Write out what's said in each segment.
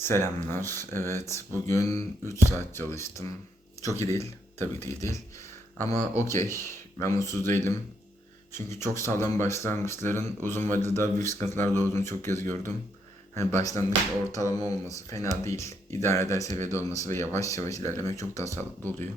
Selamlar. Evet, bugün 3 saat çalıştım. Çok iyi değil. Tabii ki değil. Ama okey. Ben mutsuz değilim. Çünkü çok sağlam başlangıçların uzun vadede daha büyük sıkıntılar doğduğunu çok kez gördüm. Hani başlangıç ortalama olması fena değil. İdare eder seviyede olması ve yavaş yavaş ilerlemek çok daha sağlıklı oluyor.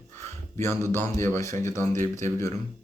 Bir anda dan diye başlayınca dan diye bitebiliyorum.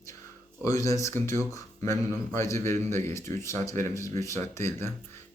O yüzden sıkıntı yok. Memnunum. Ayrıca verimli de geçti. 3 saat verimsiz bir 3 saat değildi.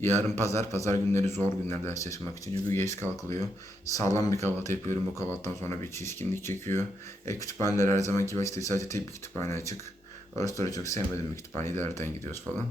Yarın pazar. Pazar günleri zor günler ders çalışmak için. Çünkü geç kalkılıyor. Sağlam bir kahvaltı yapıyorum. Bu kahvaltıdan sonra bir şişkinlik çekiyor. E kütüphaneler her zamanki gibi işte sadece tek bir kütüphane açık. Orası da çok sevmedim bir kütüphane. İleriden gidiyoruz falan.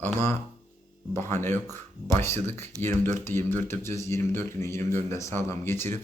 Ama bahane yok. Başladık. 24'te 24 yapacağız. 24 günü 24'ünde sağlam geçirip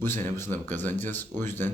bu sene bu sınavı kazanacağız. O yüzden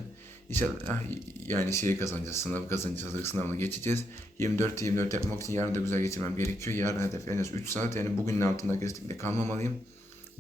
inşallah yani şeyi kazanacağız. Sınavı kazanacağız. Hazırlık sınavını geçeceğiz. 24'te 24 yapmak için yarın da güzel geçirmem gerekiyor. Yarın hedef en az 3 saat. Yani bugünün altında kesinlikle kalmamalıyım.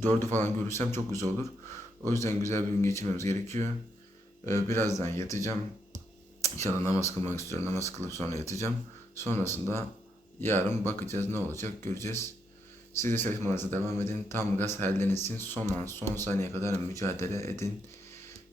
4'ü falan görürsem çok güzel olur. O yüzden güzel bir gün geçirmemiz gerekiyor. Ee, birazdan yatacağım. İnşallah namaz kılmak istiyorum. Namaz kılıp sonra yatacağım. Sonrasında yarın bakacağız ne olacak göreceğiz. Siz de çalışmalarınıza devam edin. Tam gaz hayalleriniz için son an son saniye kadar mücadele edin.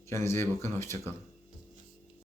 Kendinize iyi bakın. Hoşçakalın.